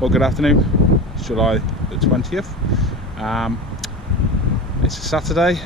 Well, good afternoon. It's July the 20th. Um, it's a Saturday.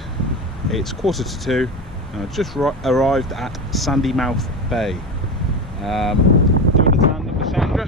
It's quarter to two. And I've just arrived at Sandymouth Bay. Um, doing a tandem with Sandra.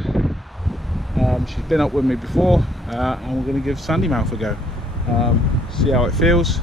Um, she's been up with me before, uh, and we're going to give Sandymouth a go. Um, see how it feels,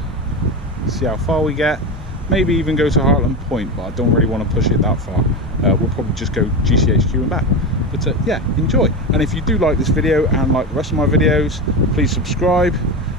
see how far we get, maybe even go to Hartland Point, but I don't really want to push it that far. Uh, we'll probably just go GCHQ and back. But uh, yeah, enjoy. And if you do like this video and like the rest of my videos, please subscribe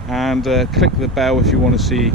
and uh, click the bell if you want to see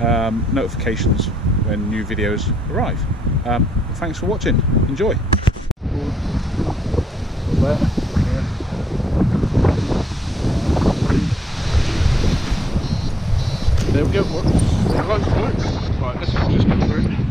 um, notifications when new videos arrive. Um, thanks for watching. Enjoy. There we go. Right, just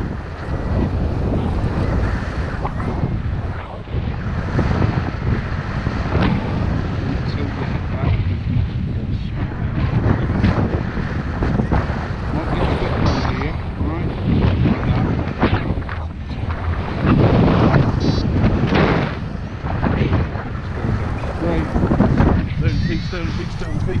it.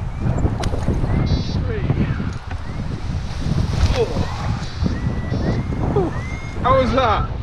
How was that?